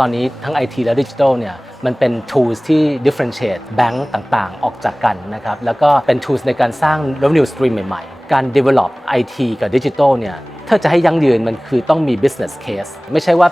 ตอนนี้ทั้ง IT และดิจิทัลเนี่ยมันเป็น tools ที่ differentiate แบงก์ต่างๆ ออกจากกันนะครับ แล้วก็เป็น tools ในการสร้าง revenue stream ใหม่ๆ การ develop IT กับดิจิทัลเนี่ยถ้าจะให้ยั่งยืนมันคือต้องมี business case ไม่ใช่ว่า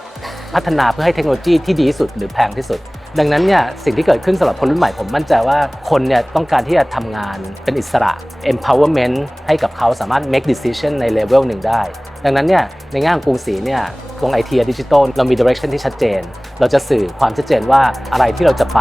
พัฒนาเพื่อให้เทคโนโลยีที่ดีที่สุดหรือแพงที่สุด ดังนั้นเนี่ยสิ่งที่เกิดขึ้นสำหรับคนรุ่นใหม่ผมมั่นใจว่าคนเนี่ยต้องการที่จะทำงานเป็นอิสระ empowerment ให้กับเขาสามารถ make decision ในเลเวลหนึ่งได้ ดังนั้นเนี่ยในแง่ของกรุงศรีเนี่ยตรงไอทีดิจิทัลเรามี direction ที่ชัดเจน เราจะสื่อความชัดเจนว่าอะไรที่เราจะไป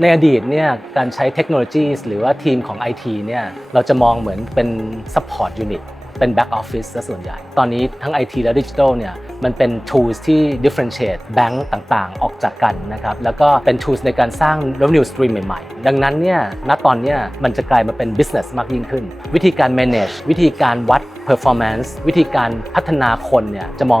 ในอดีตเนี่ยการใช้เทคโนโลยีหรือว่าทีมของ IT เนี่ยเราจะมองเหมือนเป็น support unit เป็น back office ซะส่วนใหญ่ ตอนนี้ทั้ง IT และดิจิทัลเนี่ย มันเป็น tools ที่ differentiate แบงก์ต่างๆ ออกจากกันนะครับ แล้วก็เป็น tools ในการสร้าง revenue stream ใหม่ๆ ดังนั้นเนี่ย ณ ตอนเนี้ยมันจะกลายมาเป็น business มากยิ่งขึ้น วิธีการ manage วิธีการวัด performance วิธีการพัฒนาคนเนี่ย จะมอง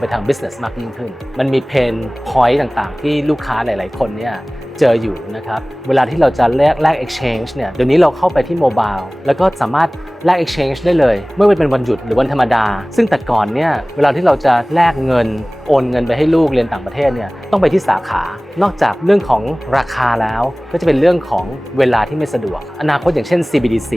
ไปทาง business มากยิ่งขึ้น มันมี pain point ต่างๆ ที่ลูกค้าหลายๆ คนเนี่ยเจออยู่นะครับเวลาที่เราจะแลกแลก exchange เนี่ยเดี๋ยวนี้เราเข้าไปที่โมบายแล้วก็สามารถแลก exchange ได้เลยเมื่อเป็นวันหยุดหรือวันธรรมดา ซึ่งแต่ก่อนเนี่ยเวลาที่เราจะแลกเงินโอนเงินไปให้ลูกเรียนต่างประเทศเนี่ยต้องไปที่สาขา นอกจากเรื่องของราคาแล้ว ก็จะเป็นเรื่องของเวลาที่ไม่สะดวก อนาคตอย่างเช่น CBDC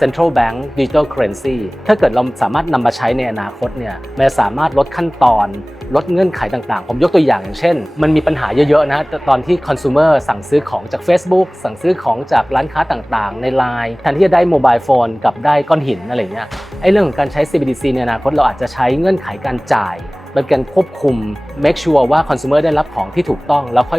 Central Bank Digital Currency ถ้าเกิดเราสามารถนำมาใช้ในอนาคตเนี่ยมันจะสามารถลดขั้นตอน ลดเงื่อนไขต่างๆ ผมยกตัวอย่างอย่างเช่น มันมีปัญหาเยอะๆนะตอนที่คอน sumer สั่งซื้อของจาก Facebook สั่งซื้อของจากร้านค้าต่างๆ ใน Line แทนที่จะได้โมบายโฟนกับได้ก้อนหินอะไรเงี้ยไอ้เรื่องของการใช้ CBDC ในอนาคตเราอาจจะใช้เงื่อนไขการจ่ายเป็นการควบคุม make sure ว่า consumer ได้รับของที่ถูกต้องแล้วค่อ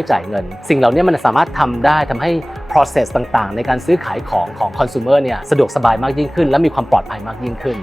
ยจ่ายเงิน สิ่งเหล่านี้มันสามารถทำได้ทำให้ process ต่างๆ ในการซื้อขายของของ consumer เนี่ยสะดวกสบายมากยิ่งขึ้น และมีความปลอดภัยมากยิ่งขึ้น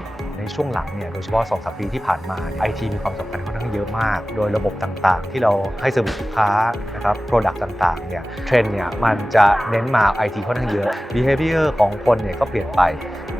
ช่วงหลังเนี่ยโดยเฉพาะ2อสปีที่ผ่านมาไอทีมีความสำคัญค่อนข้างเยอะมาก โดยระบบต่างๆ ที่เราให้เซอร์วิสลูกค้านะครับโปรดักต์ต่างๆเนี่ยเทรนเนี่ยมันจะเน้นมา IT ค่อนข้างเยอะ behavior ของคนเนี่ยก็เปลี่ยนไป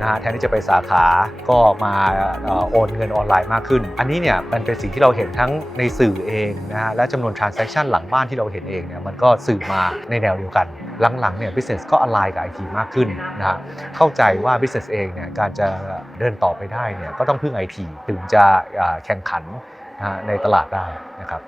นะฮะแทนที่จะไปสาขาก็มาโอนเงินออนไลน์มากขึ้น อันนี้เนี่ยมันเป็นสิ่งที่เราเห็นทั้งในสื่อเองนะฮะและจำนวน transaction หลังบ้านที่เราเห็นเองเนี่ยมันก็สื่อมาในแนวเดียวกัน หลังๆเนี่ย business ก็ align กับ IT มากขึ้นนะเข้าใจว่า business เองเนี่ยการจะเดินต่อไปได้เนี่ยก็ต้องพึ่ง IT ถึงจะแข่งขันนะในตลาดได้นะครับ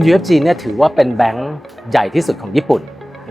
MUFG เนี่ยถือว่าเป็นแบงก์ใหญ่ที่สุดของญี่ปุ่น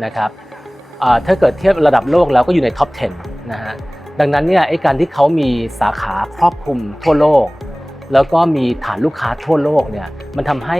นะครับถ้าเกิดเทียบระดับโลกแล้วก็อยู่ในท็อป 10 นะฮะดังนั้นเนี่ยไอ้การที่เขามีสาขาครอบคลุมทั่วโลก แล้วก็มีฐานลูกค้าทั่วโลกเนี่ยมันทำให้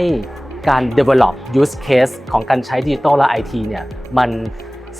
การ develop use case ของการใช้ดิจิทัลและ IT เนี่ยมัน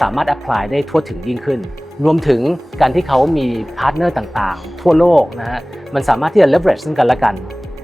สามารถ apply ได้ทั่วถึงยิ่งขึ้น รวมถึงการที่เขามีพาร์ทเนอร์ต่างๆ ทั่วโลกนะฮะมันสามารถที่จะ leverage ซึ่งกันและกัน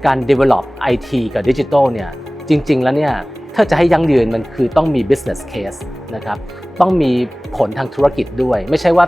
การ develop IT กับดิจิทัลเนี่ยจริง ๆ แล้วเนี่ยถ้าจะให้ยั่งยืนมันคือต้องมี business case นะครับต้องมีผลทางธุรกิจด้วย ไม่ใช่ว่า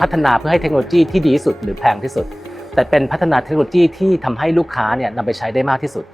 พัฒนาเพื่อให้เทคโนโลยีที่ดีที่สุดหรือแพงที่สุด แต่เป็นพัฒนาเทคโนโลยีที่ทำให้ลูกค้าเนี่ยนำไปใช้ได้มากที่สุด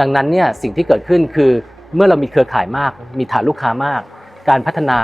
ดังนั้นเนี่ยสิ่งที่เกิดขึ้นคือเมื่อเรามีเครือข่ายมาก มีฐานลูกค้ามาก การพัฒนา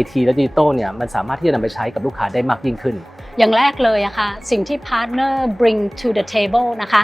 IT และดิจิตอลเนี่ยมันสามารถที่จะนำไปใช้กับลูกค้าได้มากยิ่งขึ้น อย่างแรกเลยอะค่ะสิ่งที่พาร์ทเนอร์ bring to the table นะคะ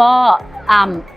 ก็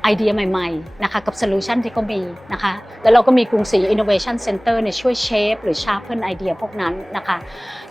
ไอเดียใหม่ๆนะคะกับ solution ที่เขามีนะคะแล้วเราก็มีกรุงศรี innovation center เนี่ยช่วยเชฟหรือ sharpen ไอเดียพวกนั้นนะคะ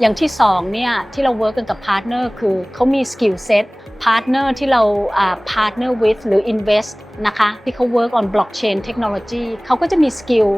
อย่างที่สองเนี่ยที่เรา work กันกับ partner คือเขามี skill set partner ที่เราอ่า partner with หรือ invest นะคะที่เขา work on blockchain technology เขาก็จะมี skill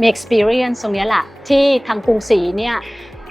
มี experience ตรงนี้แหละที่ทางกรุงศรีเนี่ย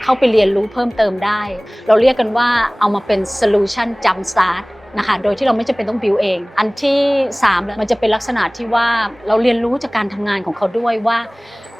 เข้าไปเรียนรู้เพิ่มเติมได้ เราเรียกกันว่าเอามาเป็น solution jump start นะคะโดยที่เราไม่จำเป็นต้อง build เอง อันที่3แล้วมันจะเป็นลักษณะที่ว่าเราเรียนรู้จากการทำงานของเขาด้วยว่า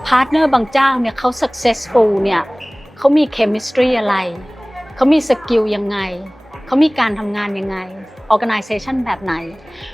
พาร์ทเนอร์บางเจ้าเนี่ยเขา successful เนี่ยเขามี chemistry อะไรเขามีสกิลยังไงเขามีการทำงานยังไง organization แบบไหน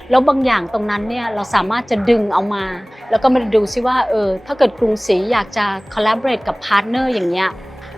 แล้วบางอย่างตรงนั้นเนี่ยเราสามารถจะดึงเอามา แล้วก็มาดูซิว่าเออถ้าเกิดกรุงศรีอยากจะ collaborate กับ partner อร์อย่างเงี้ย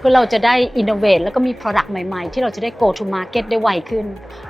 พื่อเราจะได้ innovate แล้วก็มี product ใหม่ ๆ ที่เราจะได้ go to market ได้ไวขึ้น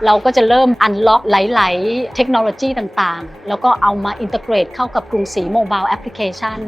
เราก็จะเริ่ม unlock หลาย ๆ เทคโนโลยีต่างๆ แล้วก็เอามา integrate เข้ากับกรุงศรี mobile application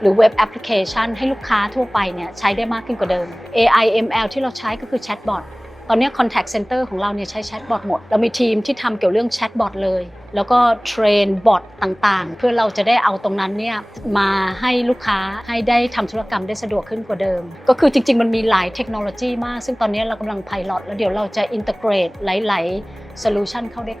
หรือ web application ให้ลูกค้าทั่วไปเนี่ยใช้ได้มากขึ้นกว่าเดิม AI ML ที่เราใช้ก็คือ chatbot ตอนนี้ contact center ของเราเนี่ยใช้ chatbot หมด เรามีทีมที่ทำเกี่ยวเรื่อง chatbot เลย แล้วก็เทรนบอทต่างๆ เพื่อเราจะได้เอาตรงนั้นเนี่ยมาให้ลูกค้าให้ได้ทำธุรกรรมได้สะดวกขึ้นกว่าเดิม ก็คือจริง ๆ มันมีหลายเทคโนโลยีมาก ซึ่งตอนนี้เรากำลังไพลอตแล้วเดี๋ยวเราจะอินเตอร์เกรตหลาย ๆ โซลูชันเข้าด้วย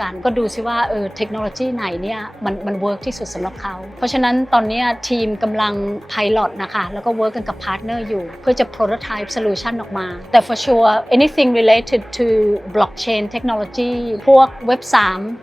กัน ก็ดูซิว่าเออเทคโนโลยีไหนเนี่ยมันมันเวิร์กที่สุดสำหรับเขา เพราะฉะนั้นตอนนี้ทีมกำลังไพลอตนะคะ แล้วก็เวิร์กกันกับพาร์ทเนอร์อยู่ เพื่อจะ prototype solution ออกมา แต่ for sure anything related to blockchain technology พวกเว็บ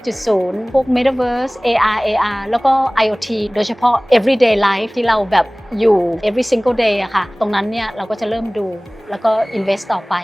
3.0 พวก metaverse AR AR แล้วก็ IoT โดยเฉพาะ everyday life ที่เราแบบอยู่ every single day อะค่ะ ตรงนั้นเนี่ยเราก็จะเริ่มดูแล้วก็ invest ต่อไป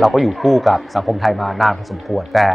เราก็อยู่คู่กับสังคมไทยมานานพอสมควร แต่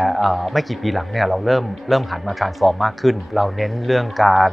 ไม่กี่ปีหลังเนี่ยเราเริ่มเริ่มหันมา transform มากขึ้น เราเน้นเรื่องการ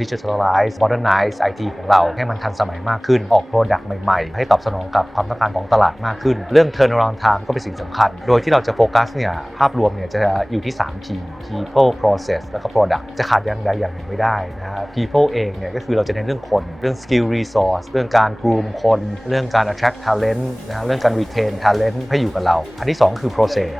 digitalize modernize IT ของเราให้มันทันสมัยมากขึ้น ออก product ใหม่ๆ ให้ตอบสนองกับความต้องการของตลาดมากขึ้น เรื่อง turnaround time ก็เป็นสิ่งสำคัญ โดยที่เราจะโฟกัสเนี่ยภาพรวมเนี่ยจะอยู่ที่ 3 P people process แล้วก็ product จะขาดอย่างใดอย่างหนึ่งไม่ได้นะ people เองเนี่ยก็คือเราจะเน้นเรื่องคนเรื่อง skill resource เรื่องการ groom คน เรื่องการ attract talent นะฮะเรื่องการ retain talent ให้อยู่กับเรา อันที่ 2 คือ process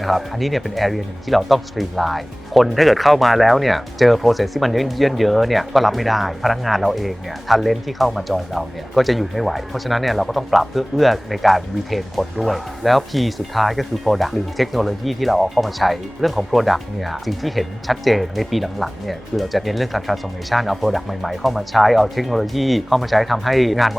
นะครับ อันนี้เนี่ยเป็น area หนึ่งที่เราต้อง streamline คนถ้าเกิดเข้ามาแล้วเนี่ยเจอ process ที่มันเยอะๆเยอะเนี่ยก็รับไม่ได้ พนักงานเราเองเนี่ย talent ที่เข้ามาจอยเราเนี่ยก็จะอยู่ไม่ไหว เพราะฉะนั้นเนี่ยเราก็ต้องปรับเพื่อเอื้อในการ retain คนด้วย แล้ว P สุดท้ายก็คือ product หรือเทคโนโลยีที่เราเอาเข้ามาใช้ เรื่องของ product เนี่ยสิ่งที่เห็นชัดเจนในปีหลังๆเนี่ยคือเราจะเน้นเรื่องการ transformation เอา product ใหม่ๆ เข้ามาใช้เอาเทคโนโลยีเข้ามาใช้ทำให้งานมั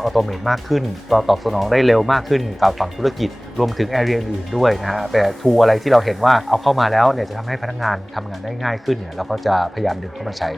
น automate มากขึ้นเราตอบสนองได้เร็วมากขึ้นกับฝั่งธุรกิจรวมถึง area อื่นด้วยนะฮะแต่ทูอะไรที่เราเห็นว่าเอาเข้ามาแล้วเนี่ยจะทำให้พนักงานทำงานได้ง่ายขึ้นเนี่ยเราก็จะพยายามดึงเข้ามาใช้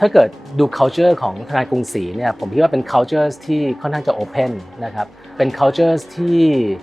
ถ้าเกิดดู culture ของธนาคารกรุงศรีเนี่ยผมคิดว่าเป็น culture ที่ค่อนข้างจะ open นะครับเป็น culture ที่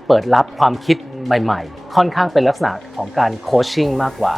เปิดรับความคิดใหม่ ๆ ค่อนข้างเป็นลักษณะของการ coaching มากกว่า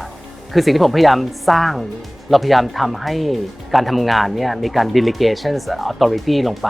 คือสิ่งที่ผมพยายามสร้างเราพยายามทำให้การทำงานเนี่ยมีการ delegation authority ลงไป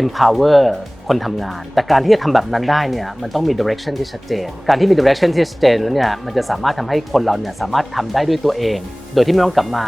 empower คนทำงาน แต่การที่จะทำแบบนั้นได้เนี่ยมันต้องมี direction ที่ชัดเจน การที่มี direction ที่ชัดเจนแล้วเนี่ยมันจะสามารถทำให้คนเราเนี่ยสามารถทำได้ด้วยตัวเอง โดยที่ไม่ต้องกลับมา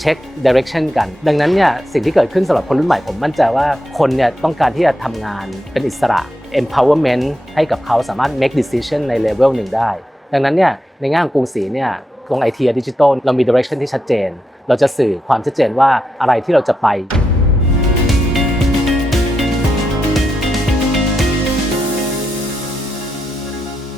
เช็ค direction กัน ดังนั้นเนี่ยสิ่งที่เกิดขึ้นสำหรับคนรุ่นใหม่ผมมั่นใจว่าคนเนี่ยต้องการที่จะทำงานเป็นอิสระ empowerment ให้กับเขาสามารถ make decision ใน level หนึ่งได้ ดังนั้นเนี่ยในแง่ของกรุงศรีเนี่ยตรงไอทีดิจิทัลเรามี direction ที่ชัดเจน เราจะสื่อความชัดเจนว่าอะไรที่เราจะไป